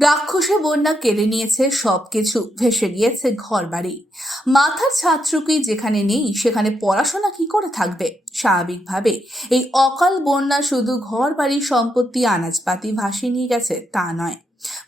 রাক্ষসে বন্যা কেড়ে নিয়েছে সব কিছু ভেসে গিয়েছে ঘর বাড়ি মাথার ছাত্রকি যেখানে নেই, সেখানে পড়াশোনা কি করে থাকবে? স্বাভাবিকভাবে এই অকাল বন্যা শুধু ঘর বাড়ির সম্পত্তি আনাজপাতি ভাসিয়ে নিয়ে গেছে, তা নয়।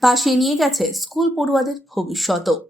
ভাসিয়ে নিয়ে গেছে স্কুল পড়ুয়াদের ভবিষ্যতও।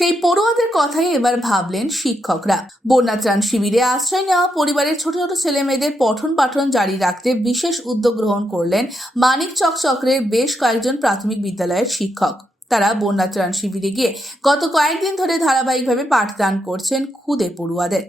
সেই পড়ুয়াদের কথাই এবার ভাবলেন শিক্ষকরা। বন্যাত্রাণ শিবিরে আশ্রয় নেওয়া পরিবারের ছোট ছোট ছেলে মেয়েদের পঠন পাঠন জারি রাখতে বিশেষ উদ্যোগ গ্রহণ করলেন মানিকচক চক্রের বেশ কয়েকজন প্রাথমিক বিদ্যালয়ের শিক্ষক। তারা বন্যাত্রাণ শিবিরে গিয়ে গত কয়েকদিন ধরে ধারাবাহিকভাবে পাঠদান করছেন খুদে পড়ুয়াদের।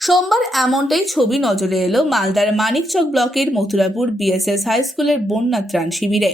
সোমবার এমনটাই ছবি নজরে এলো মালদার মানিকচক ব্লকের মথুরাপুর বিএসএস হাই স্কুলের বন্যা ত্রাণ শিবিরে।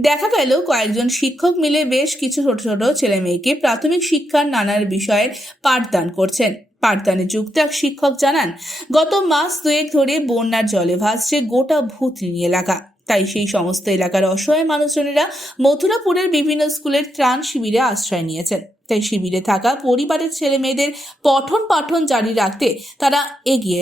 দেখা গেল কয়েকজন শিক্ষক মিলে বেশ কিছু ছোট ছোট ছেলে মেয়েকে প্রাথমিক শিক্ষার নানার বিষয়ের পাঠদান করছেন। পাঠদানে যুক্ত এক শিক্ষক জানান, গত মাস দুয়েক ধরে বন্যার জলে ভাসছে গোটা ভূতনি এলাকা। তাই সেই সমস্ত এলাকার অসহায় মানুষজনেরা মথুরাপুরের বিভিন্ন স্কুলের ত্রাণ শিবিরে আশ্রয় নিয়েছেন। তাই শিবিরে থাকা পরিবারের ছেলে মেয়েদের পঠন পাঠন জারি রাখতে তারা এগিয়ে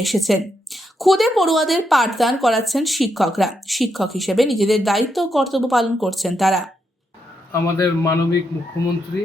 এসেছেন। খুদে পড়ুয়াদের পাঠদান করাচ্ছেন শিক্ষকরা। শিক্ষক হিসেবে নিজেদের দায়িত্ব কর্তব্য পালন করছেন তারা। আমাদের মানবিক মুখ্যমন্ত্রী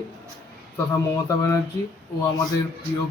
তথা মমতা ব্যানার্জি ও আমাদের প্রিয়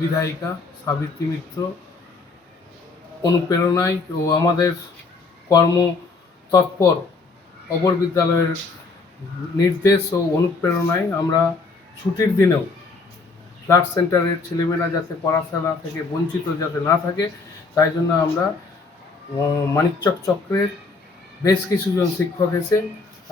বিধায়িকা সাবিত্রী মিত্র অনুপ্রেরণায় ও আমাদের কর্ম তৎপর অপর বিদ্যালয়ের নির্দেশ ও অনুপ্রেরণায় আমরা ছুটির দিনেও ব্লাড সেন্টারের ছেলেমেয়েরা যাতে পড়াশোনা থেকে বঞ্চিত যাতে না থাকে, তাই জন্য আমরা মানিকচক চক্রের বেশ কিছুজন শিক্ষক এসে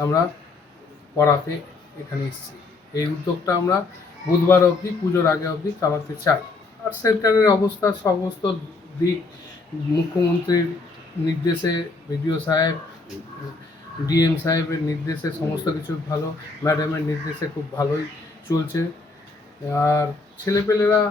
আমরা পড়াতে এখানে এসেছি। এই উদ্যোগটা আমরা বুধবার অবধি, পুজোর আগে অবধি চালাতে চাই। আর সেন্টারের অবস্থা, সমস্ত দিক, মুখ্যমন্ত্রীর নির্দেশে, বিডিও সাহেব, ডিএম সাহেবের নির্দেশে সমস্ত কিছু ভালো, ম্যাডামের নির্দেশে খুব ভালোই চলছে। আর ছেলেপেলেরা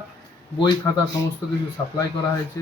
বই, খাতা সমস্ত কিছু সাপ্লাই করা হয়েছে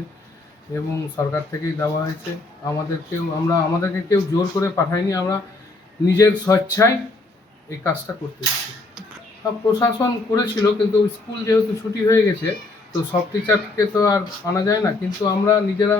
এবং সরকার থেকেই দেওয়া হয়েছে। আমাদেরকেও, আমরা, আমাদেরকে কেউ জোর করে পাঠায়নি, আমরা নিজের স্বেচ্ছায় এই কাজটা করতে প্রশাসন করেছিল, কিন্তু স্কুল যেহেতু ছুটি হয়ে গেছে, তো সব টিচারকে তো আর আনা যায় না, কিন্তু আমরা নিজেরা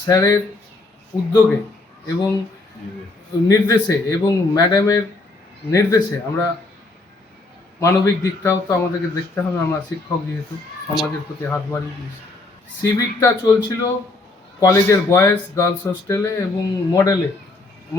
স্যারের উদ্যোগে এবং নির্দেশে এবং ম্যাডামের নির্দেশে আমরা মানবিক দিকটাও তো আমাদেরকে দেখতে হবে, আমরা শিক্ষক যেহেতু, সমাজের প্রতি হাত বাড়িয়ে দিয়েছি। সিভিকটা চলছিল কলেজের বয়েজ, গার্লস হোস্টেলে এবং মডেলে,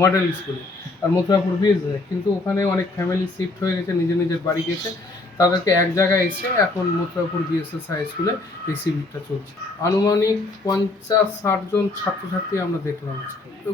মডেল স্কুলে, আর মথুরাপুর বিএসএ কিন্তু ওখানে অনেক ফ্যামিলি শিফট হয়ে গেছে, নিজের নিজের বাড়ি গেছে। তাদেরকে এক জায়গায় এসে এখন মথুরাপুর বিএসএস হাই স্কুলে এই সিভিকটা চলছে। আনুমানিক পঞ্চাশ, ষাট জন ছাত্রছাত্রী আমরা দেখলাম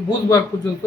বুধবার পর্যন্ত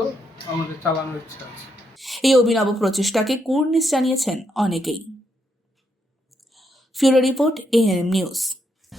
আমাদের চালানোর ইচ্ছা আছে। এই অভিনব প্রচেষ্টাকে কুর্নিশ জানিয়েছেন অনেকেই। ফিউরো রিপোর্ট, এএনএম নিউজ।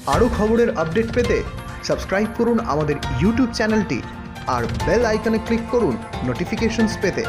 আরও খবরের আপডেট পেতে সাবস্ক্রাইব করুন আমাদের ইউটিউব চ্যানেলটি আর বেল আইকনে ক্লিক করুন নোটিফিকেশনস পেতে।